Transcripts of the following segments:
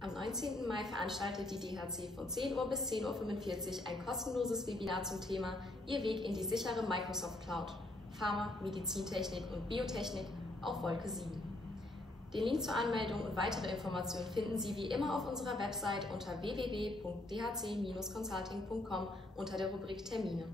Am 19. Mai veranstaltet die DHC von 10 Uhr bis 10.45 Uhr ein kostenloses Webinar zum Thema Ihr Weg in die sichere Microsoft Cloud, Pharma, Medizintechnik und Biotechnik auf Wolke 7. Den Link zur Anmeldung und weitere Informationen finden Sie wie immer auf unserer Website unter www.dhc-consulting.com unter der Rubrik Termine.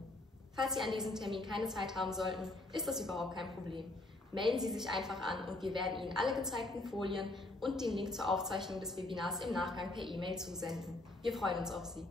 Falls Sie an diesem Termin keine Zeit haben sollten, ist das überhaupt kein Problem. Melden Sie sich einfach an und wir werden Ihnen alle gezeigten Folien und den Link zur Aufzeichnung des Webinars im Nachgang per E-Mail zusenden. Wir freuen uns auf Sie.